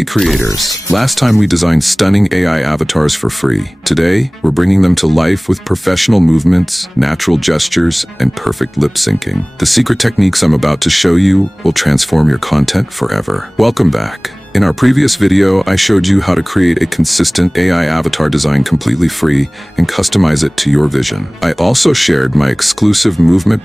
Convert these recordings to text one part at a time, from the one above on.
Hey creators, last time we designed stunning AI avatars for free. Today, we're bringing them to life with professional movements, natural gestures, and perfect lip syncing. The secret techniques I'm about to show you will transform your content forever. Welcome back. In our previous video, I showed you how to create a consistent AI avatar design completely free and customize it to your vision. I also shared my exclusive movement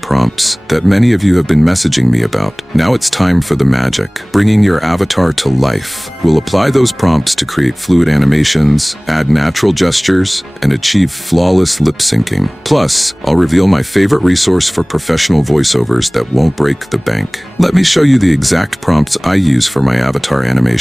prompts that many of you have been messaging me about. Now it's time for the magic, bringing your avatar to life. We'll apply those prompts to create fluid animations, add natural gestures, and achieve flawless lip syncing. Plus, I'll reveal my favorite resource for professional voiceovers that won't break the bank. Let me show you the exact prompts I use for my avatar animation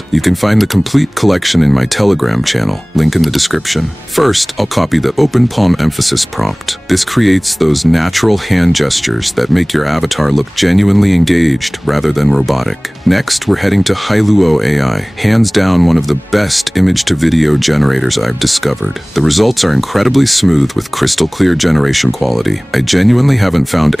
You can find the complete collection in my Telegram channel, link in the description. First, I'll copy the open palm emphasis prompt. This creates those natural hand gestures that make your avatar look genuinely engaged rather than robotic. Next, we're heading to Hailuo AI, hands down one of the best image-to-video generators I've discovered. The results are incredibly smooth with crystal clear generation quality. I genuinely haven't found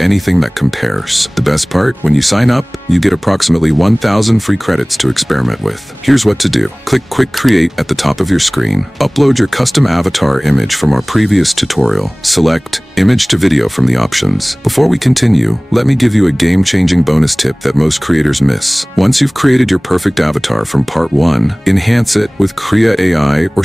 anything that compares. The best part, when you sign up, you get approximately 1,000 free credits to experiment experiment with. Here's what to do. Click Quick Create at the top of your screen. Upload your custom avatar image from our previous tutorial. Select Image to Video from the options. Before we continue, let me give you a game-changing bonus tip that most creators miss. Once you've created your perfect avatar from part 1, enhance it with Krea AI or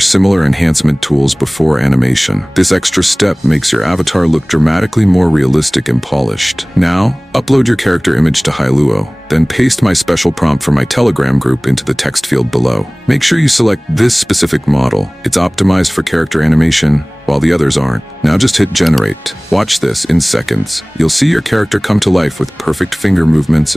similar enhancement tools before animation. This extra step makes your avatar look dramatically more realistic and polished. Now, upload your character image to Hailuo. Then paste my special prompt for my Telegram group into the text field below. Make sure you select this specific model. It's optimized for character animation, while the others aren't. Now just hit generate. Watch this in seconds. You'll see your character come to life with perfect finger movements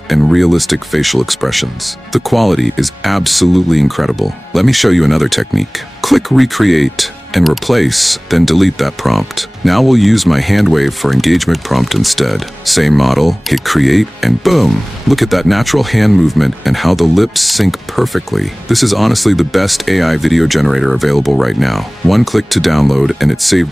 and realistic facial expressions. The quality is absolutely incredible. Let me show you another technique. Click recreate and replace, then delete that prompt. Now we'll use my hand wave for engagement prompt instead. Same model, hit create, and boom! Look at that natural hand movement and how the lips sync perfectly. This is honestly the best AI video generator available right now. One click to download and it's saved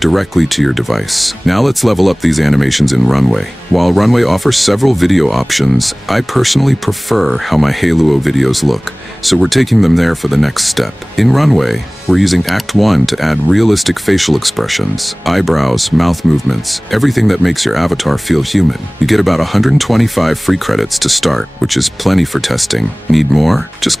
directly to your device. Now let's level up these animations in Runway. While Runway offers several video options, I personally prefer how my Hailuo videos look, so we're taking them there for the next step. In Runway, we're using Act 1 to add realistic facial expressions, eyebrows, mouth movements, everything that makes your avatar feel human. You get about 125 free credits to start, which is plenty for testing. Need more? Just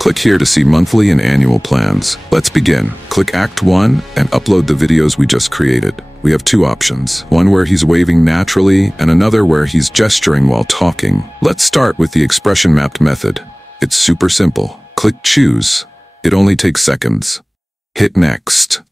click here to see monthly and annual plans. Let's begin. Click Act 1 and upload the videos we just created. We have two options, one where he's waving naturally and another where he's gesturing while talking. Let's start with the expression mapped method. It's super simple. Click Choose. It only takes seconds. Hit Next.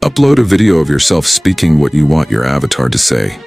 Upload a video of yourself speaking what you want your avatar to say.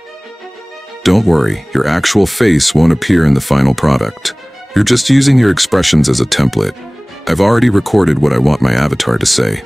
Don't worry, your actual face won't appear in the final product. You're just using your expressions as a template. I've already recorded what I want my avatar to say.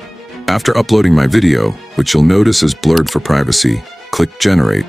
After uploading my video, which you'll notice is blurred for privacy, click Generate.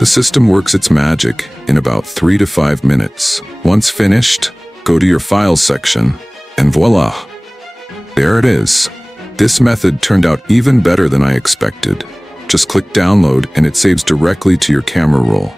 The system works its magic in about 3 to 5 minutes. Once finished, go to your Files section, and voila! There it is. This method turned out even better than I expected. Just click download and it saves directly to your camera roll.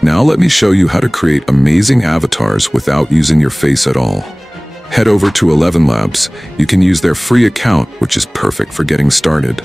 Now let me show you how to create amazing avatars without using your face at all. Head over to Eleven Labs. You can use their free account, which is perfect for getting started.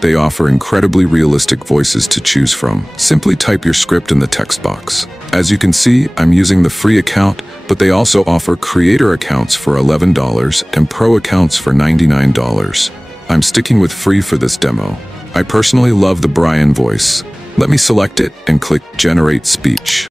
They offer incredibly realistic voices to choose from. Simply type your script in the text box. As you can see, I'm using the free account, but they also offer creator accounts for $11 and pro accounts for $99. I'm sticking with free for this demo. I personally love the Brian voice. Let me select it and click Generate Speech.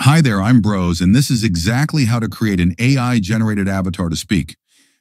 Hi there, I'm Brose, and this is exactly how to create an AI-generated avatar to speak.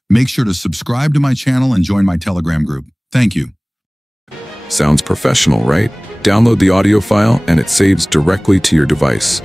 Make sure to subscribe to my channel and join my Telegram group. Thank you. Sounds professional, right? Download the audio file and it saves directly to your device.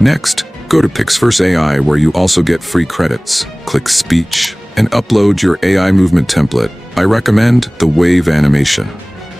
Next, go to Pixverse AI where you also get free credits. Click Speech and upload your AI movement template. I recommend the Wave animation.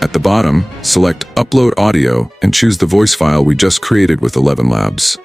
At the bottom, select Upload Audio and choose the voice file we just created with Eleven Labs.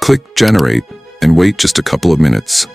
Click Generate and wait just a couple of minutes.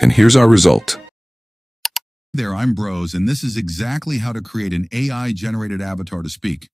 And here's our result. There, I'm Brose, and this is exactly how to create an AI-generated avatar to speak.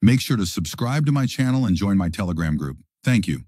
Make sure to subscribe to my channel and join my Telegram group. Thank you.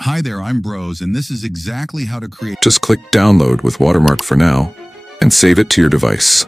Hi there, I'm Brose, and this is exactly how to create... Just click Download with Watermark for now. and save it to your device.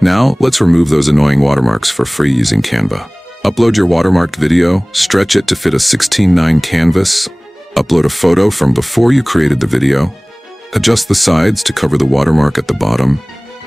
Now, let's remove those annoying watermarks for free using Canva. Upload your watermarked video, stretch it to fit a 16:9 canvas, upload a photo from before you created the video, adjust the sides to cover the watermark at the bottom.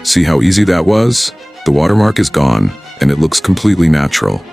See how easy that was? The watermark is gone, and it looks completely natural.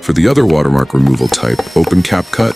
For the other watermark removal type, open CapCut,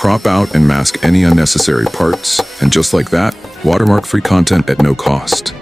crop out and mask any unnecessary parts, and just like that, watermark-free content at no cost.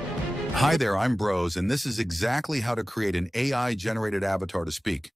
Hi there, I'm Brose, and this is exactly how to create an AI-generated avatar to speak.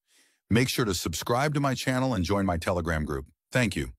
Make sure to subscribe to my channel and join my Telegram group. Thank you.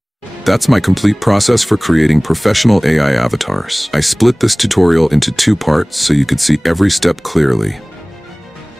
That's my complete process for creating professional AI avatars. I split this tutorial into two parts so you could see every step clearly.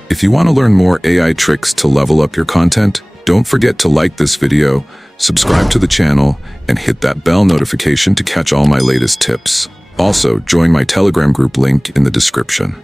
If you want to learn more AI tricks to level up your content, don't forget to like this video, subscribe to the channel, and hit that bell notification to catch all my latest tips. Also, join my Telegram group link in the description.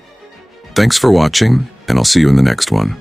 Thanks for watching, and I'll see you in the next one.